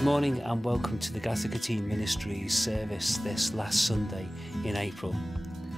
Good morning and welcome to the Gateacre Team Ministries service this last Sunday in April.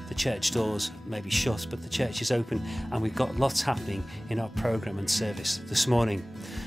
The church doors may be shut, but the church is open and we've got lots happening in our programme and service this morning.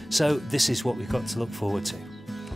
So, this is what we've got to look forward to.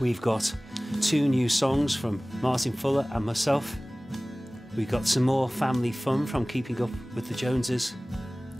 We've got two new songs from Martin Fuller and myself. We've got some more family fun from Keeping Up with the Joneses.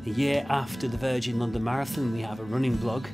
A year after the Virgin London Marathon, we have a running blog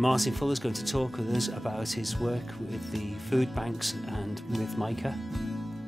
Martin Fuller is going to talk with us about his work with the food banks and with Micah.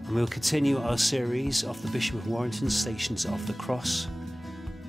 And we'll continue our series of the Bishop of Warrington Stations of the Cross.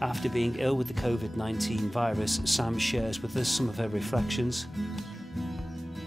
After being ill with the COVID 19 virus, Sam shares with us some of her reflections.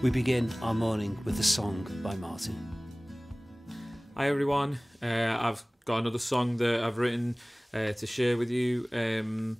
We begin our morning with a song by Martin. Hi everyone, uh, I've got another song that I've written uh, to share with you. Um,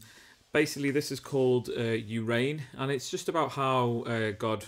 basically, this is called uh, You Reign, and it's just about how uh, God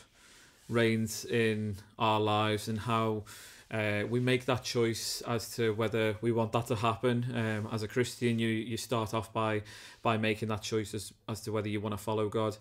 reigns in our lives and how uh, we make that choice as to whether we want that to happen. Um, as a Christian, you you start off by by making that choice as, as to whether you want to follow God.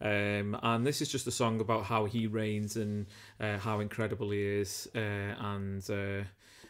Um, and this is just a song about how He reigns and uh, how incredible He is. Uh, and uh,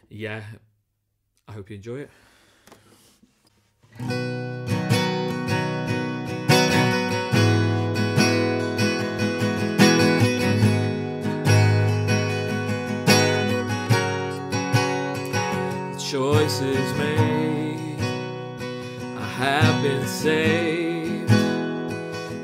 yeah, I hope you enjoy it. Choices made. I have been saved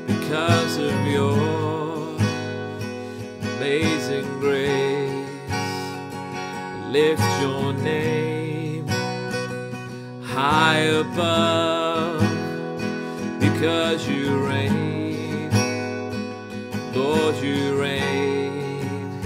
because of your amazing grace. Lift your name high above because you reign. Lord, you reign.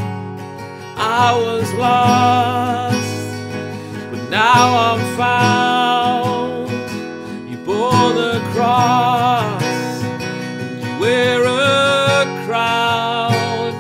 I was lost now I'm found. You bore the cross, and you wear a crown.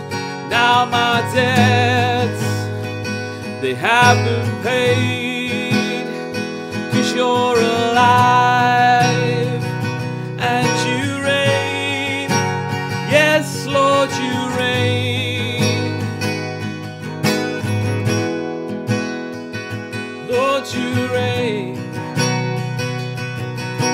Now my debts, they have been paid, cause you're alive,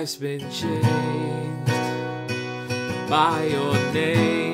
life's been changed by your name.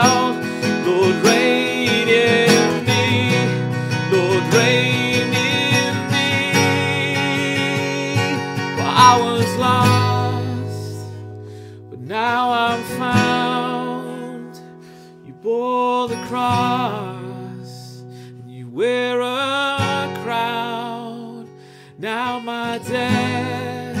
Now my debts,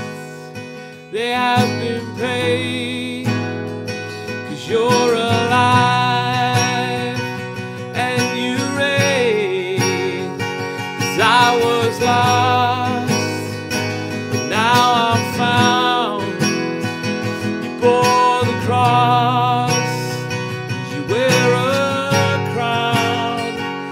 they have been paid,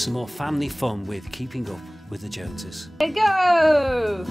some more family fun with keeping up with the Joneses. There go!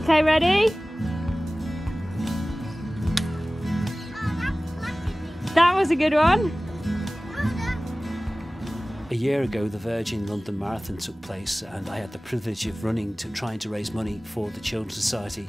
Okay, ready? That was a good one. A year ago, the Virgin London Marathon took place, and I had the privilege of running to trying to raise money for the Children's Society.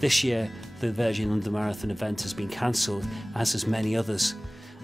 This year, the Virgin London Marathon event has been cancelled, as has many others,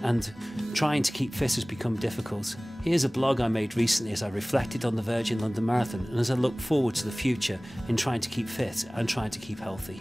and trying to keep fit has become difficult. Here's a blog I made recently as I reflected on the Virgin London Marathon and as I look forward to the future in trying to keep fit and trying to keep healthy.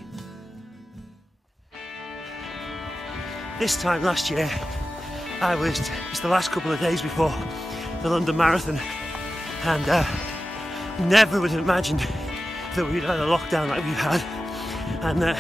This time last year, I was, it was the last couple of days before the London Marathon, and uh, never would have imagined that we'd had a lockdown like we've had, and that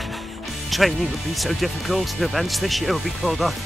training would be so difficult, and events this year would be called off.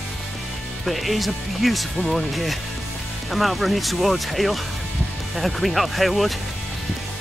But it is a beautiful morning here. I'm out running towards Hale, uh, coming out of Halewood,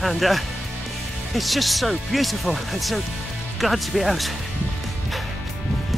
and uh, it's just so beautiful and so glad to be out.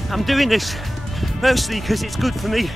I'm doing this mostly because it's good for me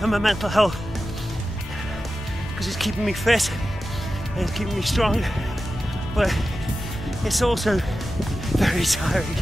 and my mental health because it's keeping me fit and it's keeping me strong. But it's also very tiring.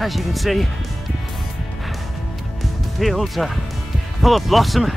As you can see the fields are full of blossom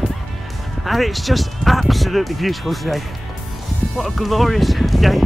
and it's just absolutely beautiful today. What a glorious day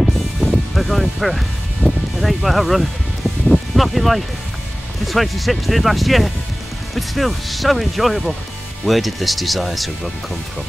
we're going for an eight mile run. Nothing like the 26 did last year, but still so enjoyable. Where did this desire to run come from?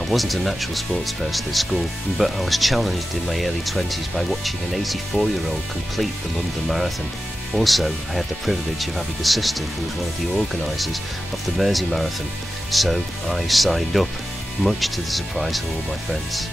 I wasn't a natural sports person at school, but I was challenged in my early 20s by watching an 84 year old complete the London Marathon. Also, I had the privilege of having a sister who was one of the organisers of the Mersey Marathon, so I signed up, much to the surprise of all my friends.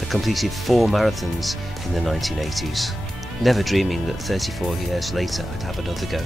I completed four marathons in the 1980s, never dreaming that 34 years later I'd have another go.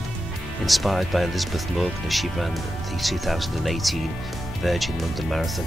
Inspired by Elizabeth Morgan as she ran the 2018 Virgin London Marathon.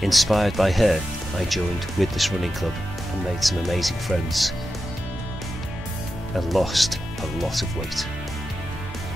Inspired by her, I joined with this Running Club and made some amazing friends. And lost a lot of weight.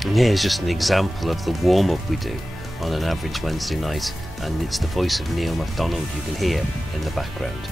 And here's just an example of the warm up we do on an average Wednesday night, and it's the voice of Neil MacDonald you can hear in the background.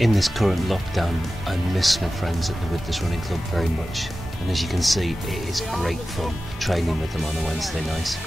In this current lockdown, I miss my friends at the Widnes Running Club very much, and as you can see, it is great fun training with them on a Wednesday night.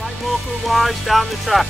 Like Morecambe wise down the track.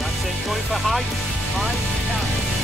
That's it, going for height. Height,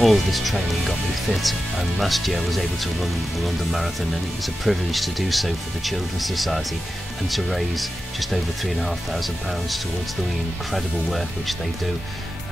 All this training got me fit, and last year I was able to run the London Marathon, and it was a privilege to do so for the Children's Society and to raise just over three and a half thousand pounds towards the incredible work which they do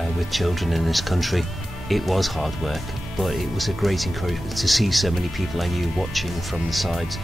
uh, with children in this country. It was hard work, but it was a great encouragement to see so many people I knew watching from the sides.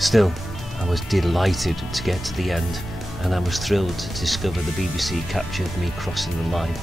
Still, I was delighted to get to the end, and I was thrilled to discover the BBC captured me crossing the line.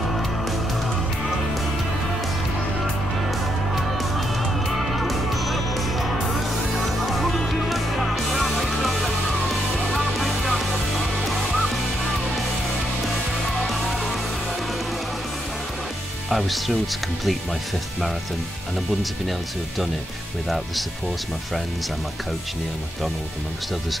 I was thrilled to complete my fifth marathon and I wouldn't have been able to have done it without the support of my friends and my coach Neil MacDonald amongst others.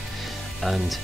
And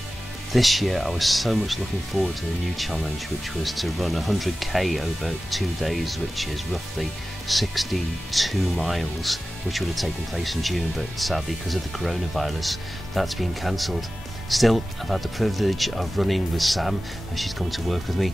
this year I was so much looking forward to the new challenge which was to run 100k over two days which is roughly 62 miles which would have taken place in June but sadly because of the coronavirus that's been cancelled. Still, I've had the privilege of running with Sam as she's come to work with me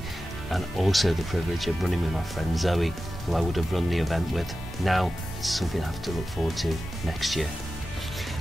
and also the privilege of running with my friend Zoe, who I would have run the event with. Now it's something I have to look forward to next year.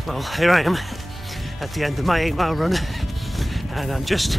Well, here I am at the end of my eight mile run, and I'm just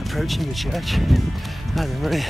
approaching the church, and I'm running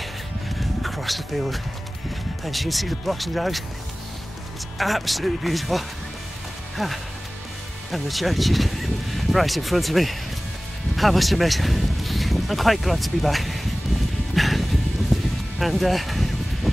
across the field. And you can see the blossoms out. It's absolutely beautiful. Ah, and the church is right in front of me. I must admit, I'm quite glad to be back and uh,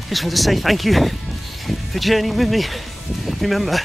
just want to say thank you for journeying with me. Remember,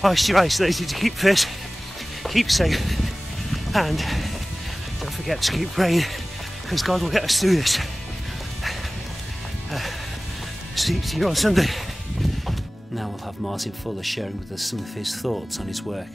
whilst you're isolated, to keep fit, keep safe, and don't forget to keep praying because God will get us through this. Uh, see you on Sunday. Now we'll have Martin Fuller sharing with us some of his thoughts on his work.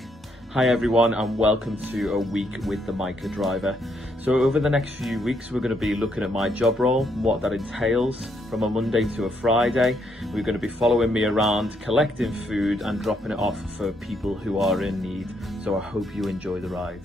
Hi everyone and welcome to a week with the Micah driver. So over the next few weeks we're going to be looking at my job role, what that entails from a Monday to a Friday. We're going to be following me around collecting food and dropping it off for people who are in need. So I hope you enjoy the ride.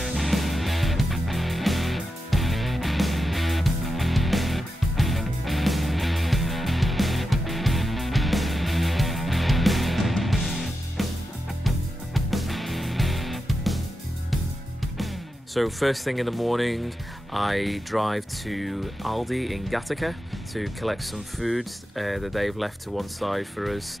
So first thing in the morning, I drive to Aldi in Gateacre to collect some food uh, that they've left to one side for us.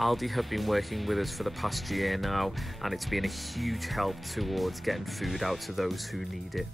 Aldi have been working with us for the past year now and it's been a huge help towards getting food out to those who need it.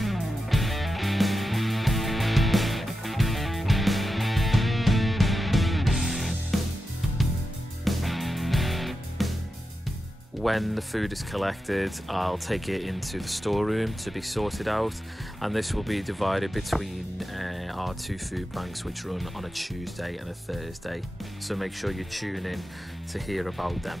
When the food is collected, I'll take it into the storeroom to be sorted out, and this will be divided between uh, our two food banks, which run on a Tuesday and a Thursday. So make sure you tune in to hear about them.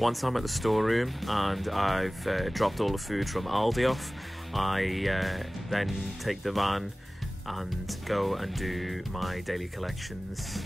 Once I'm at the storeroom and I've uh, dropped all the food from Aldi off, I uh, then take the van and go and do my daily collections.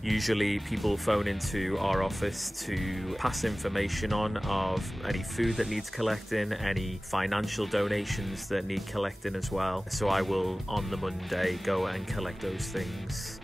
Usually, people phone into our office to pass information on of any food that needs collecting, any financial donations that need collecting as well. So, I will on the Monday go and collect those things.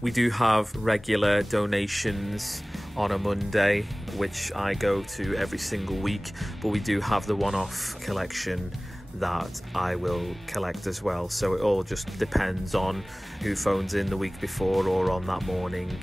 We do have regular donations on a Monday, which I go to every single week, but we do have the one off collection that I will collect as well. So it all just depends on who phones in the week before or on that morning,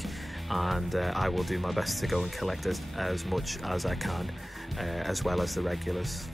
and uh, I will do my best to go and collect as, as much as I can, uh, as well as the regulars.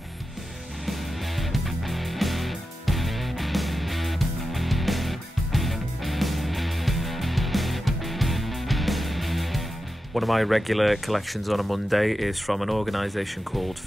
One of my regular collections on a Monday is from an organisation called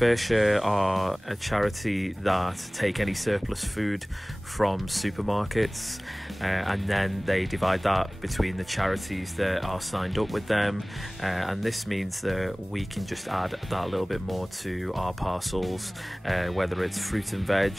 FareShare. FareShare are a charity that take any surplus food from supermarkets uh, and then they divide that between the charities that are signed up with them uh, and this means that we can just add that a little bit more to our parcels uh, whether it's fruit and veg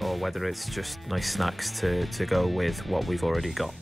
or whether it's just nice snacks to, to go with what we've already got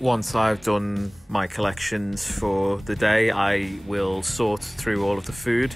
once I've done my collections for the day, I will sort through all of the food.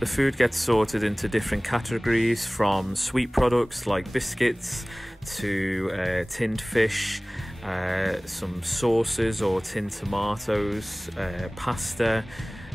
The food gets sorted into different categories from sweet products like biscuits to uh, tinned fish, uh, some sauces or tinned tomatoes, uh, pasta,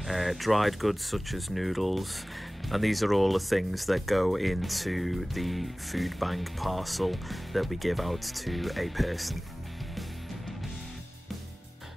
uh, dried goods such as noodles. And these are all the things that go into the food bank parcel that we give out to a person.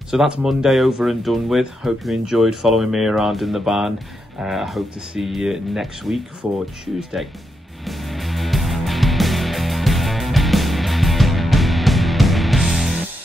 So that's Monday over and done with. Hope you enjoyed following me around in the van. Uh, I hope to see you next week for Tuesday.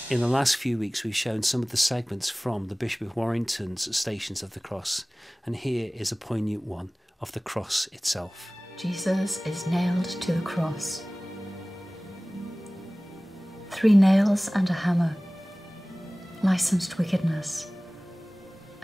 In the last few weeks, we've shown some of the segments from the Bishop of Warrington's Stations of the Cross, and here is a poignant one of the cross itself. Jesus is nailed to the cross. Three nails and a hammer, licensed wickedness.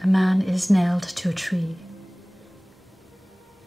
A man is nailed to a tree.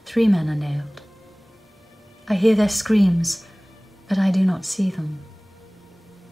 Three men are nailed. I hear their screams, but I do not see them.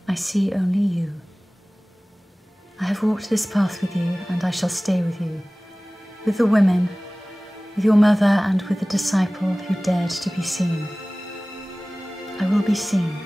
I see only you. I have walked this path with you, and I shall stay with you, with the women, with your mother, and with the disciple who dared to be seen. I will be seen.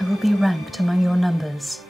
I will be ranked among your numbers.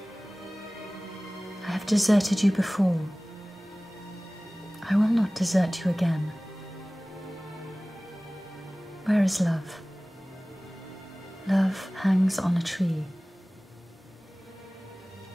I have deserted you before. I will not desert you again. Where is love? Love hangs on a tree.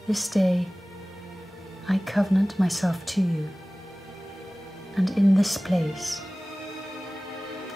This day I covenant myself to you, and in this place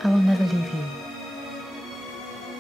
I will never leave you.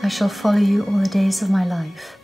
I shall follow you all the days of my life.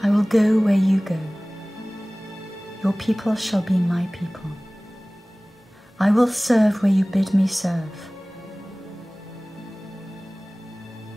I will go where you go. Your people shall be my people. I will serve where you bid me serve.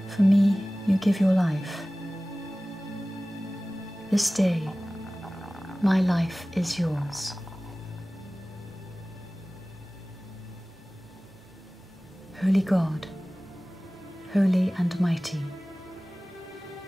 For me, you give your life. This day, my life is yours. Holy God, holy and mighty,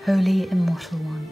holy immortal one,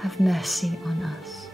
have mercy on us.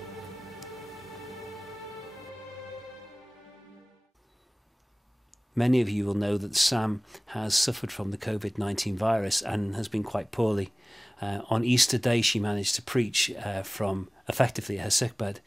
Many of you will know that Sam has suffered from the COVID 19 virus and has been quite poorly. Uh, on Easter Day, she managed to preach uh, from effectively her sickbed.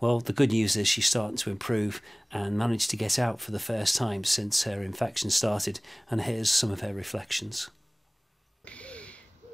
Well, the good news is she's starting to improve and managed to get out for the first time since her infection started. And here's some of her reflections.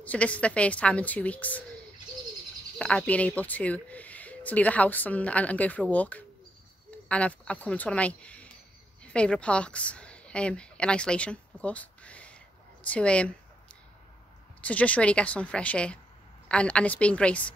So, this is the first time in two weeks that I've been able to, to leave the house and, and, and go for a walk. And I've, I've come to one of my favourite parks um, in isolation, of course, to um, to just really get some fresh air. And, and it's been great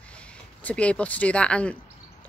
to be able to do that. And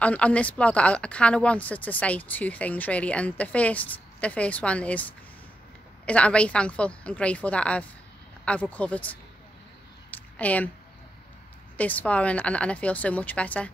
on, on this blog, I, I kind of wanted to say two things really. And the first, the first one is, is that I'm very thankful and grateful that I've, I've recovered um, this far and, and, and I feel so much better.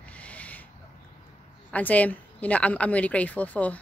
And um, you know, I'm, I'm really grateful for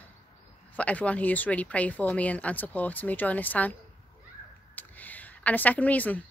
for everyone who's really prayed for me and, and supported me during this time. And a second reason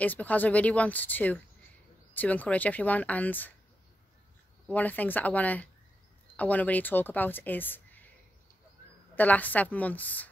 is because I really want to to encourage everyone and one of the things that I want to I want to really talk about is the last seven months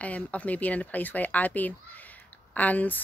um, of me being in a place where I've been and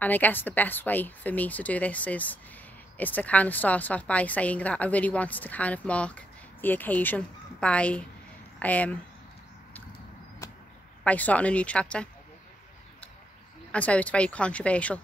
and I guess the best way for me to do this is is to kind of start off by saying that I really wanted to kind of mark the occasion by um, by starting a new chapter. And so it's very controversial.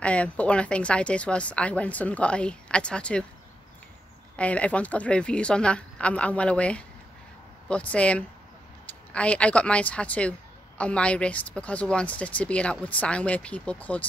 Um, but one of the things I did was I went and got a, a tattoo. Um, everyone's got their own views on that. I'm, I'm well aware. But um, I, I got my tattoo on my wrist because I wanted it to be an outward sign where people could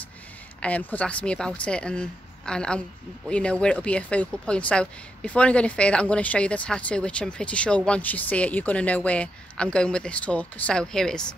um, could ask me about it and and, you know where it'll be a focal point. So before I go any further I'm going to show you the tattoo which I'm pretty sure once you see it you're going to know where I'm going with this talk. So here it is.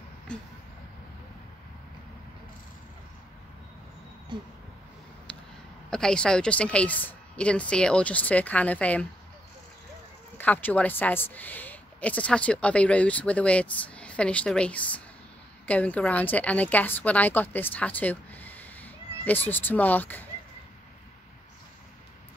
Okay so just in case you didn't see it or just to kind of um, capture what it says it's a tattoo of a road with the words finish the race going around it. And I guess when I got this tattoo this was to mark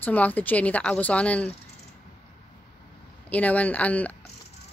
to mark the journey that I was on and you know and, and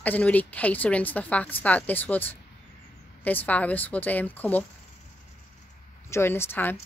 I didn't really cater into the fact that this would this virus would um, come up during this time.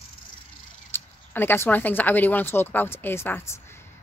And I guess one of the things that I really want to talk about is that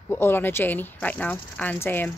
we're all on a journey right now and um,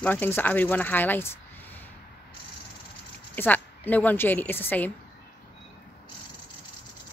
one of the things that I really want to highlight is that no one journey is the same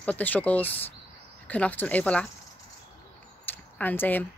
but the struggles can often overlap And um,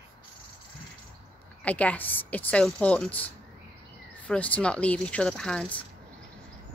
I guess it's so important for us to not leave each other behind.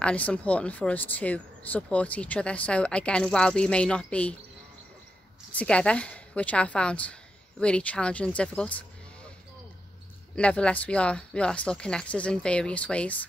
And it's important for us to support each other. So again, while we may not be together, which I found really challenging and difficult, nevertheless we are we are still connected in various ways.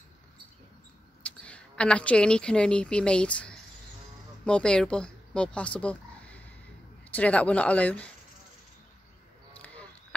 And that journey can only be made more bearable, more possible, to know that we're not alone.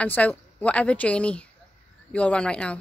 And so whatever journey you're on right now,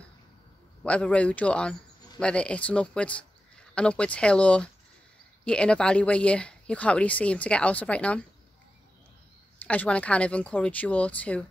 whatever road you're on, whether it's an upwards an upwards hill or you're in a valley where you, you can't really seem to get out of right now. I just want to kind of encourage you all to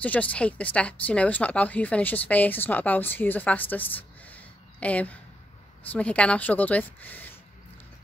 to just take the steps. You know, it's not about who finishes first, it's not about who's the fastest. Um, something again I've struggled with.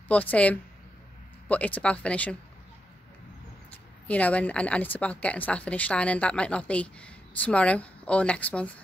But um, but it's about finishing. You know, and, and, and it's about getting to that finish line and that might not be tomorrow or next month.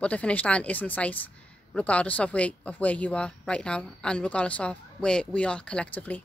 But the finish line is in sight regardless of where of where you are right now and regardless of where we are collectively.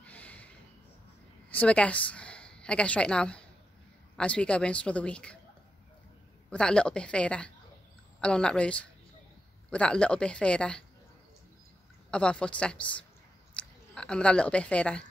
So I guess I guess right now, as we go into another week, with that little bit further along that road, with that little bit further of our footsteps, and with that little bit further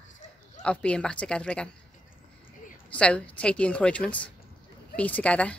of being back together again. So take the encouragement, be together,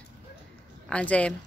and um,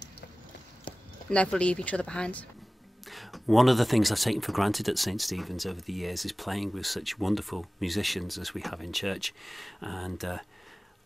never leave each other behind. One of the things I've taken for granted at St Stephen's over the years is playing with such wonderful musicians as we have in church. And uh,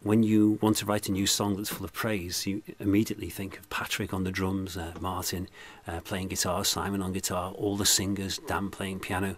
when you want to write a new song that's full of praise, you immediately think of Patrick on the drums, uh, Martin uh, playing guitar, Simon on guitar, all the singers, Dan playing piano.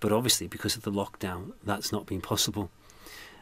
But obviously, because of the lockdown, that's not been possible.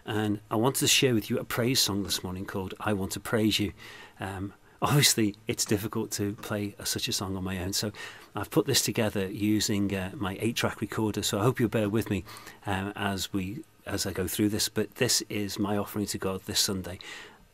And I wanted to share with you a praise song this morning called I Want to Praise You. Um, obviously it's difficult to play a, such a song on my own. So I've put this together using uh, my 8 track recorder. So I hope you'll bear with me um, as we as I go through this. But this is my offering to God this Sunday.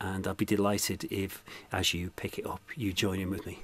And I'd be delighted if as you pick it up you join in with me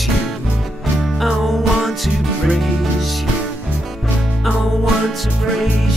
praise you. I want to praise you. I want to praise you.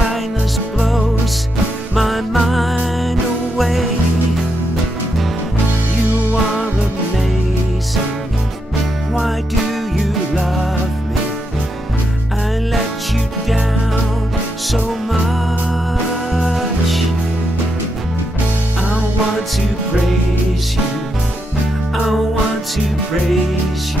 to praise you.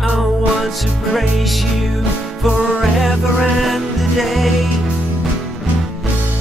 I want to praise you forever and a day.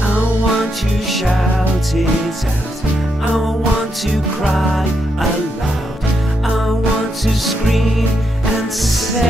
I want to shout it out. I want to cry aloud. I want to scream and say,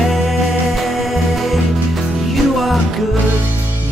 You are good,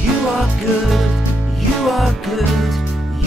you are good, you are good,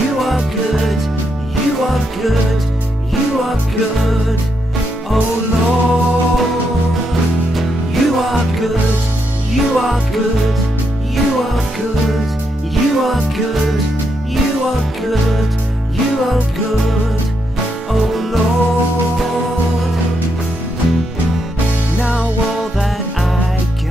you are good, you are good, you are good. You are good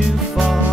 your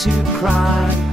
to cry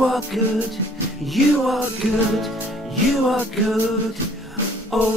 you are good, you are good, you are good, oh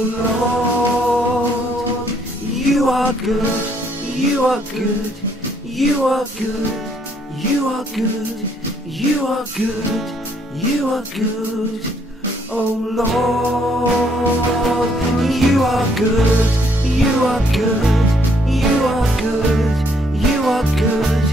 Lord. You are good, you are good, you are good, you are good, you are good, you are good, oh Lord. You are good, you are good, you are good, you are good,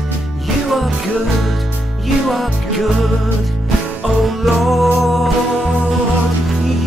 you are good, you are good, oh Lord.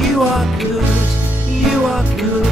You are good, you are good,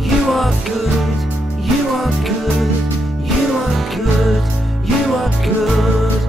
you are good, you are good, you are good, you are good,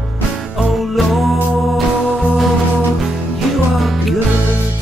oh Lord. You are good.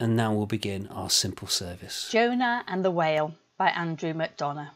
And now we'll begin our simple service. Jonah and the Whale by Andrew McDonough.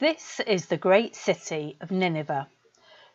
This is the great city of Nineveh.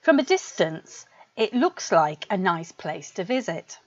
From a distance, it looks like a nice place to visit.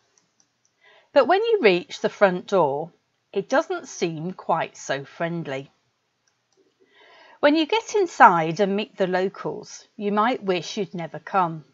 But when you reach the front door, it doesn't seem quite so friendly. When you get inside and meet the locals, you might wish you'd never come.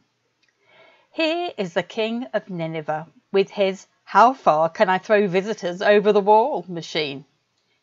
Here is the king of Nineveh with his How far can I throw visitors over the wall machine.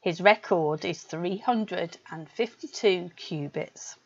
His record is 352 cubits.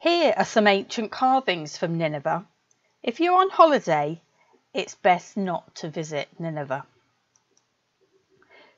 Here are some ancient carvings from Nineveh. If you're on holiday, it's best not to visit Nineveh.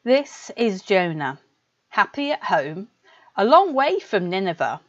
This is Jonah, happy at home, a long way from Nineveh.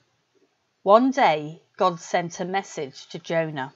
One day, God sent a message to Jonah.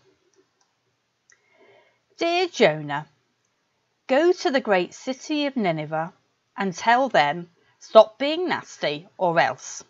Dear Jonah, go to the great city of Nineveh and tell them, stop being nasty or else.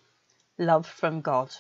Love from God.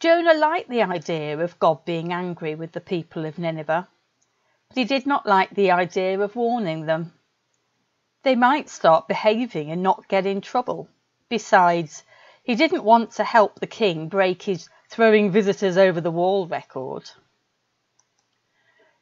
Jonah liked the idea of God being angry with the people of Nineveh, but he did not like the idea of warning them. They might start behaving and not get in trouble. Besides, he didn't want to help the king break his throwing visitors over the wall record.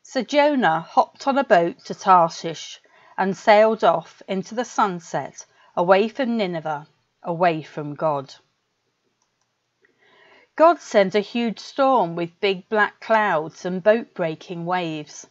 So Jonah hopped on a boat to Tarshish and sailed off into the sunset, away from Nineveh, away from God. God sent a huge storm with big black clouds and boat breaking waves.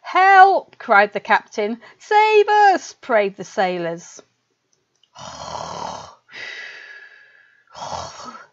Help! cried the captain. Save us! prayed the sailors.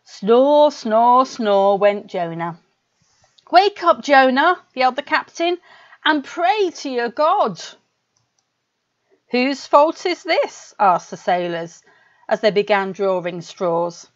snore, snore, snore went Jonah. Wake up, Jonah, yelled the captain, and pray to your God. Whose fault is this? asked the sailors as they began drawing straws.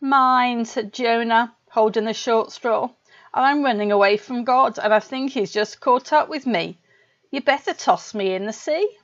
Mine, said Jonah, holding the short straw. I'm running away from God, and I think he's just caught up with me. You better toss me in the sea.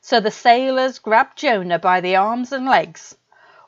So the sailors grabbed Jonah by the arms and legs.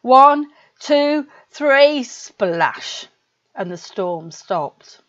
One, two, three, splash, and the storm stopped.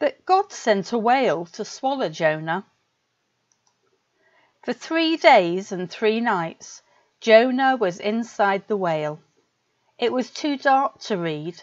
But God sent a whale to swallow Jonah. For three days and three nights, Jonah was inside the whale. It was too dark to read.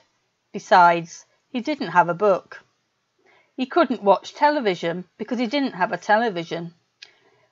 Besides, he didn't have a book. He couldn't watch television because he didn't have a television.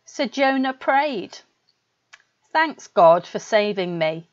So Jonah prayed. Thanks, God, for saving me.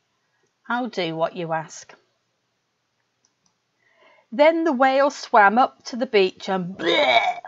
I'll do what you ask. Then the whale swam up to the beach and bleh,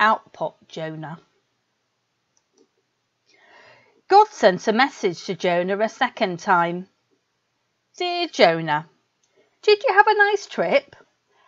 out popped Jonah. God sent a message to Jonah a second time. Dear Jonah, did you have a nice trip?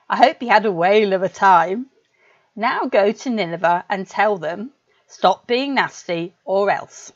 I hope you had a whale of a time. Now go to Nineveh and tell them, stop being nasty or else.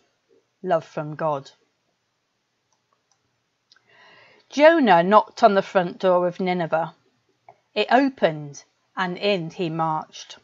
Love from God. Jonah knocked on the front door of Nineveh. It opened and in he marched.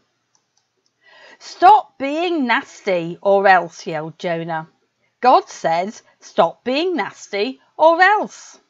Stop being nasty or else, yelled Jonah. God says, Stop being nasty or else.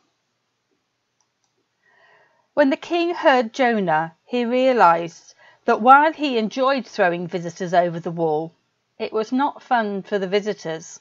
When the king heard Jonah, he realized that while he enjoyed throwing visitors over the wall, it was not fun for the visitors.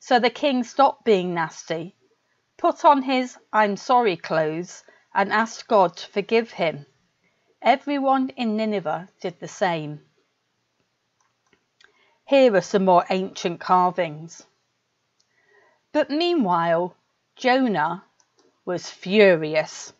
So the king stopped being nasty, put on his I'm sorry clothes, and asked God to forgive him. Everyone in Nineveh did the same. Here are some more ancient carvings. But meanwhile, Jonah was furious.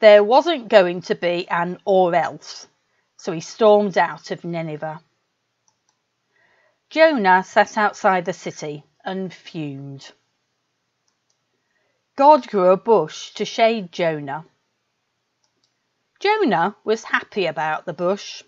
There wasn't going to be an or else, so he stormed out of Nineveh. Jonah sat outside the city and fumed. God grew a bush to shade Jonah. Jonah was happy about the bush.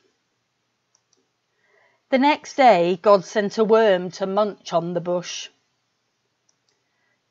The next day, God sent a worm to munch on the bush.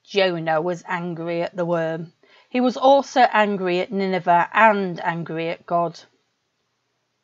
Jonah was angry at the worm. He was also angry at Nineveh and angry at God.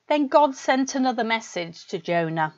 Then God sent another message to Jonah.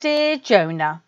Dear Jonah,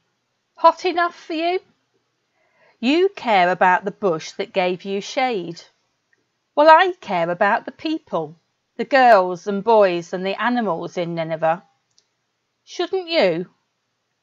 hot enough for you? You care about the bush that gave you shade. Well, I care about the people the girls and boys and the animals in Nineveh. Shouldn't you?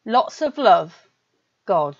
Lots of love, God.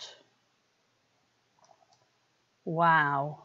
Wow.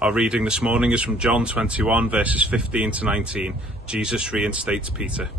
Our reading this morning is from John 21, verses 15 to 19. Jesus reinstates Peter.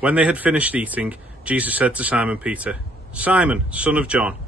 When they had finished eating, Jesus said to Simon Peter, Simon, son of John,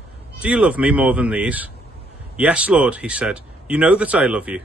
do you love me more than these? Yes, Lord, he said, you know that I love you.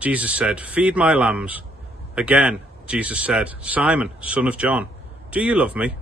Jesus said, Feed my lambs. Again, Jesus said, Simon, son of John, do you love me?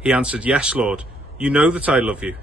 He answered, Yes, Lord, you know that I love you.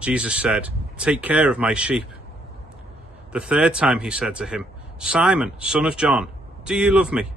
Jesus said, Take care of my sheep. The third time he said to him, Simon, son of John, do you love me?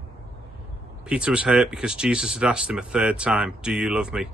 Peter was hurt because Jesus had asked him a third time, Do you love me?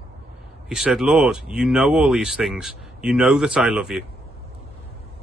He said, Lord, you know all these things. You know that I love you.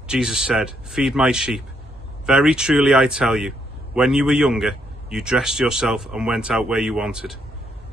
Jesus said, Feed my sheep. Very truly I tell you, when you were younger, you dressed yourself and went out where you wanted.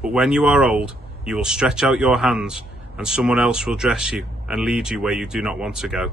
But when you are old, you will stretch out your hands, and someone else will dress you and lead you where you do not want to go.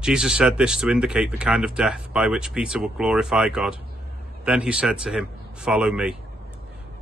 Jesus said this to indicate the kind of death by which Peter would glorify God. Then he said to him, Follow me.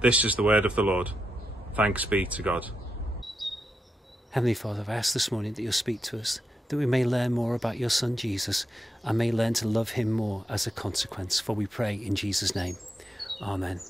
This is the word of the Lord. Thanks be to God. Heavenly Father, I ask this morning that you'll speak to us that we may learn more about your Son Jesus and may learn to love him more as a consequence. For we pray in Jesus' name. Amen.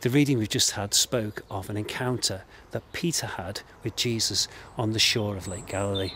The reading we've just had spoke of an encounter that Peter had with Jesus on the shore of Lake Galilee.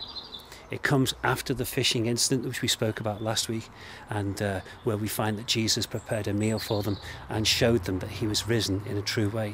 It comes after the fishing incident which we spoke about last week, and uh, where we find that Jesus prepared a meal for them and showed them that he was risen in a true way.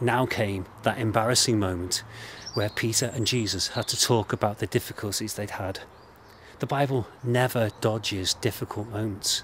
Now came that embarrassing moment where Peter and Jesus had to talk about the difficulties they'd had. The Bible never dodges difficult moments.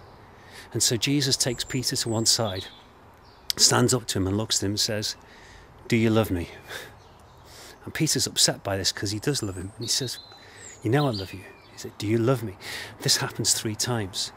And so Jesus takes Peter to one side, stands up to him and looks at him and says, Do you love me? And Peter's upset by this because he does love him. And he says, You know I love you. He said, Do you love me? This happens three times.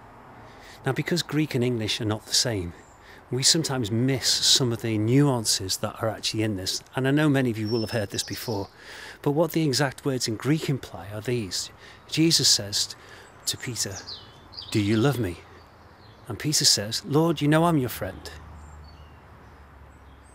Now, because Greek and English are not the same, we sometimes miss some of the nuances that are actually in this. And I know many of you will have heard this before, but what the exact words in Greek imply are these Jesus says to Peter, Do you love me? And Peter says, Lord, you know I'm your friend.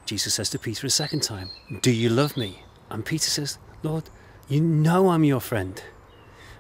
Jesus says to Peter a second time, Do you love me? And Peter says, Lord, you know I'm your friend.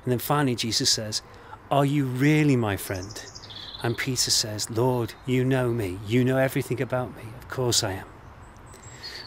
And then finally, Jesus says, Are you really my friend? And Peter says, Lord, you know me. You know everything about me. Of course I am.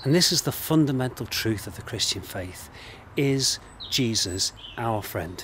And this is the fundamental truth of the Christian faith. Is Jesus our friend?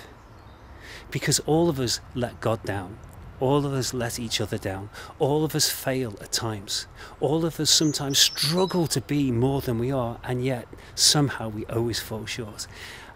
Because all of us let God down. All of us let each other down. All of us fail at times. All of us sometimes struggle to be more than we are, and yet somehow we always fall short.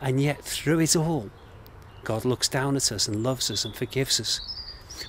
And yet, through it all, God looks down at us and loves us and forgives us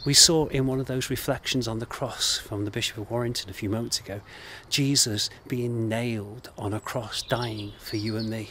we saw in one of those reflections on the cross from the Bishop of Warrington a few moments ago, Jesus being nailed on a cross, dying for you and me.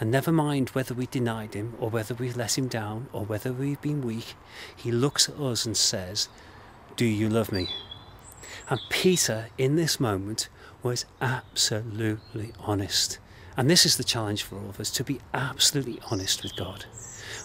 And never mind whether we denied him or whether we've let him down or whether we've been weak, he looks at us and says, Do you love me? And Peter, in this moment, was absolutely honest. And this is the challenge for all of us to be absolutely honest with God.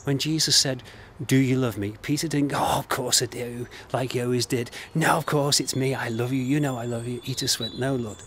When Jesus said, Do you love me? Peter didn't go, Oh, of course I do, like he always did. No, of course it's me. I love you. You know I love you. He just went, No, Lord.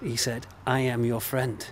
He said, I am your friend.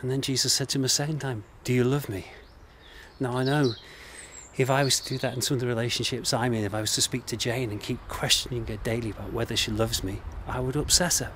And then Jesus said to him a second time, Do you love me? Now I know if I was to do that in some of the relationships I'm in, if I was to speak to Jane and keep questioning her daily about whether she loves me, I would upset her.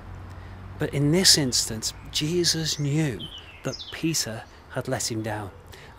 But in this instance, Jesus knew that Peter had let him down.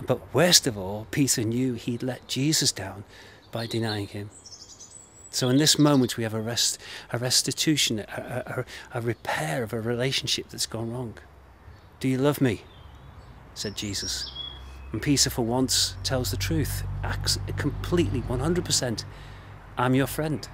But worst of all, Peter knew he'd let Jesus down by denying him. So in this moment, we have a, rest, a restitution, a, a, a repair of a relationship that's gone wrong. Do you love me? said Jesus. And Peter, for once, tells the truth, acts completely, 100%. I'm your friend.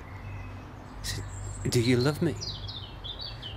He said, Do you love me?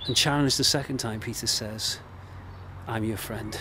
And challenged the second time, Peter says, I'm your friend.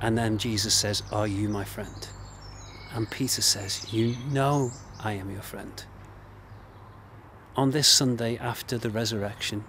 And then Jesus says, Are you my friend? And Peter says, You know I am your friend. On this Sunday after the resurrection,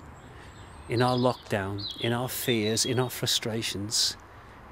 in our lockdown, in our fears, in our frustrations,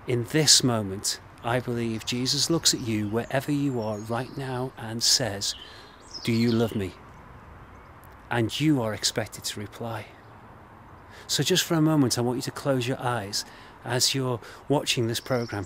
in this moment, I believe Jesus looks at you wherever you are right now and says, Do you love me? And you are expected to reply. So, just for a moment, I want you to close your eyes as you're watching this program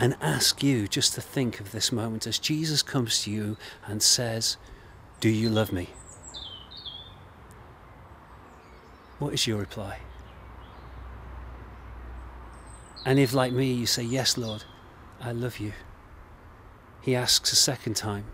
and ask you just to think of this moment as Jesus comes to you and says, Do you love me? What is your reply? And if, like me, you say, Yes, Lord, I love you, he asks a second time,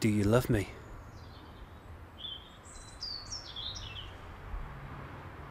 Do you love me?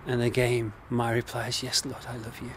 And again, my reply is, Yes, Lord, I love you.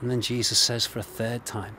And then Jesus says for a third time,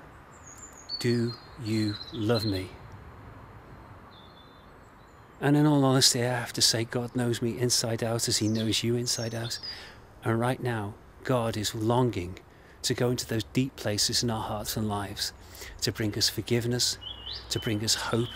Do you love me? And in all honesty, I have to say, God knows me inside out as He knows you inside out. And right now, God is longing to go into those deep places in our hearts and lives to bring us forgiveness, to bring us hope,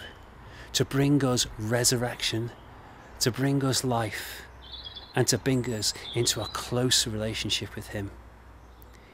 to bring us resurrection, to bring us life, and to bring us into a closer relationship with Him.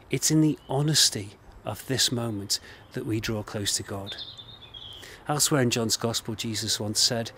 It's in the honesty of this moment that we draw close to God. Elsewhere in John's Gospel, Jesus once said,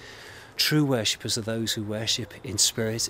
True worshippers are those who worship in spirit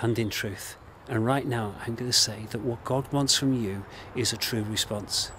and in truth. And right now, I'm going to say that what God wants from you is a true response.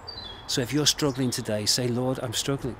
So if you're struggling today, say, Lord, I'm struggling.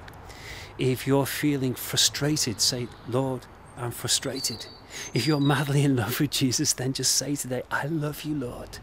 If you're feeling frustrated, say, Lord, I'm frustrated. If you're madly in love with Jesus, then just say today, I love you, Lord.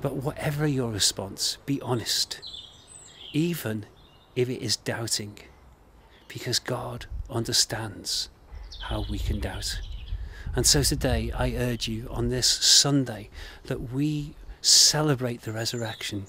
But whatever your response, be honest, even if it is doubting, because God understands how we can doubt. And so today, I urge you on this Sunday that we celebrate the resurrection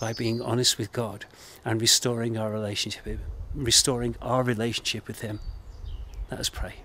by being honest with God and restoring our relationship, restoring our relationship with Him. Let us pray.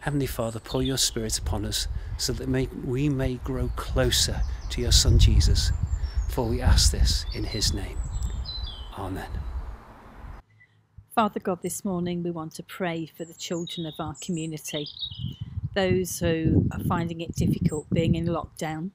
Heavenly Father, pour your Spirit upon us so that may, we may grow closer to your Son Jesus. For we ask this in his name. Amen. Father God, this morning we want to pray for the children of our community, those who are finding it difficult being in lockdown,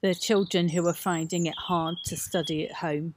the children who are finding it hard to study at home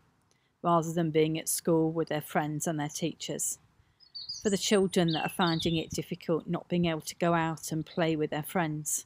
rather than being at school with their friends and their teachers, for the children that are finding it difficult not being able to go out and play with their friends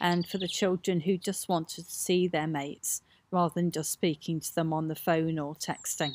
and for the children who just want to see their mates rather than just speaking to them on the phone or texting.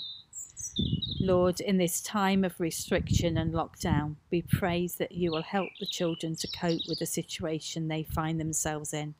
Lord, in this time of restriction and lockdown, we pray that you will help the children to cope with the situation they find themselves in.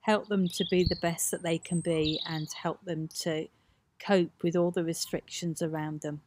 Help them to be the best that they can be and help them to cope with all the restrictions around them.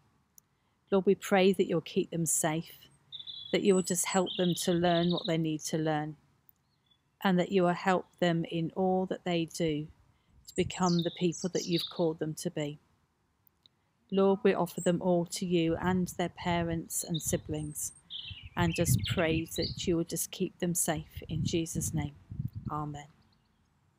Lord, we pray that you'll keep them safe, that you will just help them to learn what they need to learn and that you will help them in all that they do to become the people that you've called them to be. Lord, we offer them all to you and their parents and siblings, and just pray that you will just keep them safe in Jesus' name. Amen.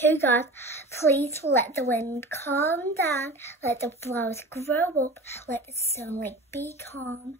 To God, Please let the wind calm down, let the flowers grow up, let the sunlight be calm,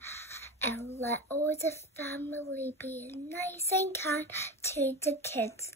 and let all the family be nice and kind to the kids.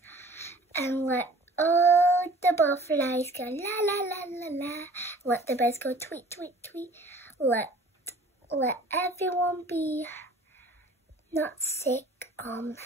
And let all the butterflies go la la la la la. Let the birds go tweet tweet tweet. Let let everyone be not sick. Amen.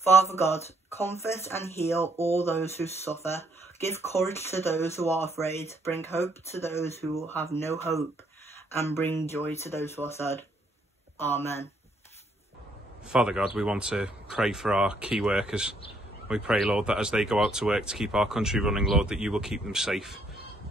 Father God, comfort and heal all those who suffer. Give courage to those who are afraid. Bring hope to those who have no hope. And bring joy to those who are sad. Amen. Father God, we want to pray for our key workers. We pray, Lord, that as they go out to work to keep our country running, Lord, that you will keep them safe.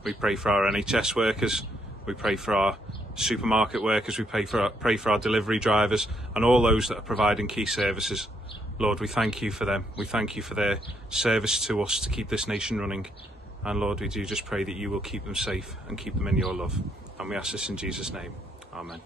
We pray for our NHS workers. We pray for our supermarket workers. We pray for our, pray for our delivery drivers and all those that are providing key services. Lord, we thank you for them. We thank you for their service to us to keep this nation running. And Lord, we do just pray that you will keep them safe and keep them in your love. And we ask this in Jesus' name. Amen.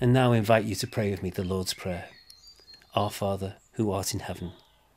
And now I invite you to pray with me the Lord's Prayer. Our Father, who art in heaven,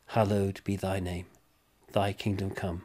hallowed be thy name. Thy kingdom come.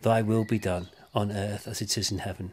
Thy will be done on earth as it is in heaven.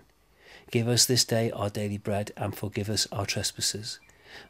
Give us this day our daily bread and forgive us our trespasses,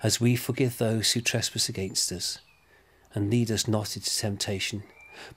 as we forgive those who trespass against us. And lead us not into temptation,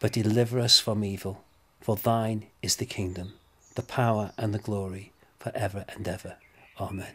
but deliver us from evil. For thine is the kingdom, the power, and the glory, for ever and ever. Amen.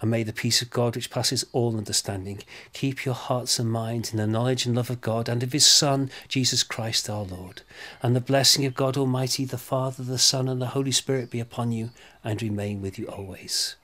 And may the peace of God, which passes all understanding, keep your hearts and minds in the knowledge and love of God and of His Son, Jesus Christ our Lord. And the blessing of God Almighty, the Father, the Son, and the Holy Spirit be upon you and remain with you always.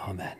Amen.